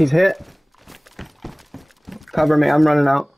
He's hit. Cover me, I'm running out.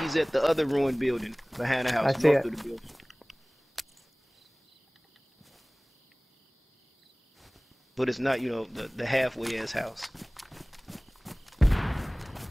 He's at the other ruined building behind the house. I see it. of the building. But it's not, you know, the, the halfway ass house.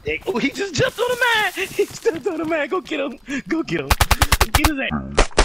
Hey, oh, he just jumped on the man! He jumped on the man! Go get him! Go get him! Get his ass!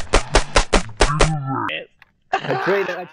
I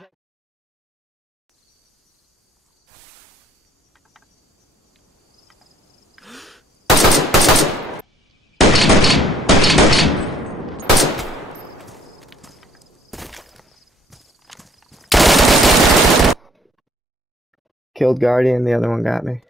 Killed Guardian, the other one got me.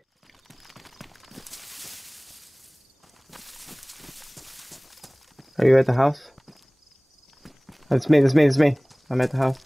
Are you at the house? That's me, that's me, that's me. I'm at the house.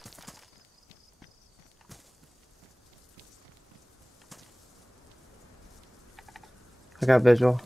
I got visual.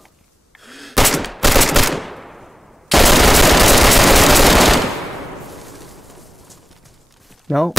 No.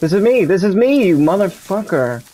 This is me, this is me, you motherfucker.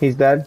He's dead.